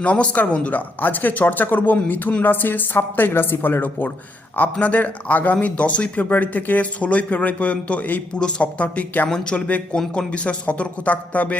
নমস্কার বন্ধুরা আজকে চর্চা করব মিথুন রাশির সাপ্তাহিক রাশিফলের ওপর। আপনাদের আগামী দশই ফেব্রুয়ারি থেকে ষোলোই ফেব্রুয়ারি পর্যন্ত এই পুরো সপ্তাহটি কেমন চলবে, কোন কোন বিষয়ে সতর্ক থাকতে হবে,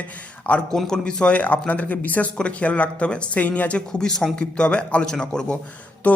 আর কোন কোন বিষয়ে আপনাদেরকে বিশেষ করে খেয়াল রাখতে হবে, সেই নিয়ে আজকে খুবই সংক্ষিপ্তভাবে আলোচনা করব। তো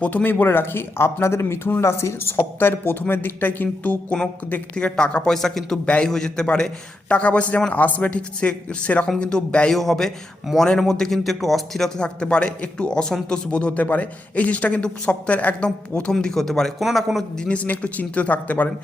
প্রথমেই বলে রাখি, আপনাদের মিথুন রাশির সপ্তাহের প্রথমের দিকটায় কিন্তু কোনো দিক থেকে টাকা পয়সা কিন্তু ব্যয় হয়ে যেতে পারে। টাকা পয়সা যেমন আসবে ঠিক সে, সেরকম কিন্তু ব্যয়ও হবে। মনের মধ্যে কিন্তু একটু অস্থিরতা থাকতে পারে, একটু অসন্তোষ বোধ হতে পারে। এই জিনিসটা কিন্তু সপ্তাহের একদম প্রথম দিক হতে পারে। কোনো না কোনো জিনিস নিয়ে একটু চিন্তিত থাকতে পারেন।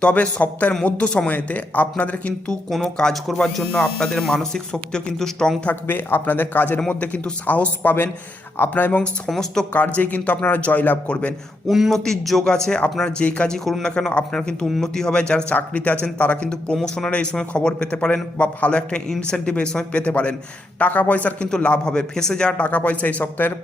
তবে সপ্তাহের মধ্য সময়েতে আপনাদের কিন্তু কোনো কাজ করবার জন্য আপনাদের মানসিক শক্তিও কিন্তু স্ট্রং থাকবে। আপনাদের কাজের মধ্যে কিন্তু সাহস পাবেন। আপনার এবং সমস্ত কার্যেই কিন্তু আপনারা জয়লাভ করবেন। উন্নতির যোগ আছে। আপনারা যেই কাজই করুন না কেন, আপনার কিন্তু উন্নতি হবে। যারা চাকরিতে আছেন, তারা কিন্তু প্রমোশনের এই সময় খবর পেতে পারেন বা ভালো একটা ইনসেন্টিভ এই সময় পেতে পারেন। টাকা পয়সার কিন্তু লাভ হবে। ফেসে যাওয়া টাকা পয়সা এই সপ্তাহের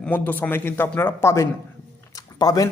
মধ্য সময় কিন্তু আপনারা পাবেন। পাবেন।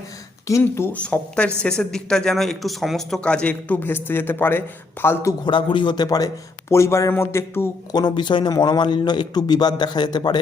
কিন্তু সপ্তাহের শেষের দিকটা যেন একটু সমস্ত কাজে একটু ভেস্তে যেতে পারে, ফালতু ঘোরাঘুরি হতে পারে, পরিবারের মধ্যে একটু কোনো বিষয় নিয়ে মনোমালিন্য, একটু বিবাদ দেখা যেতে পারে,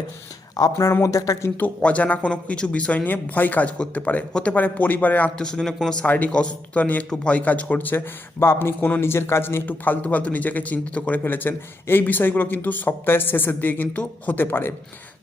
আপনার মধ্যে একটা কিন্তু অজানা কোনো কিছু বিষয় নিয়ে ভয় কাজ করতে পারে। হতে পারে পরিবারের আত্মীয় স্বজনের কোনো শারীরিক অসুস্থতা নিয়ে একটু ভয় কাজ করছে, বা আপনি কোনো নিজের কাজ নিয়ে একটু ফালতু ফালতু নিজেকে চিন্তিত করে ফেলেছেন, এই বিষয়গুলো কিন্তু সপ্তাহের শেষের দিকে কিন্তু হতে পারে।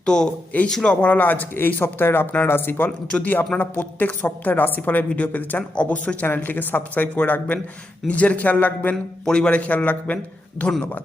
তো এই ছিল ওভারঅল আজ এই সপ্তাহের আপনার রাশিফল। যদি আপনারা প্রত্যেক সপ্তাহের রাশিফলের ভিডিও পেতে চান, অবশ্যই চ্যানেলটিকে সাবস্ক্রাইব করে রাখবেন। নিজের খেয়াল রাখবেন, পরিবারের খেয়াল রাখবেন। ধন্যবাদ।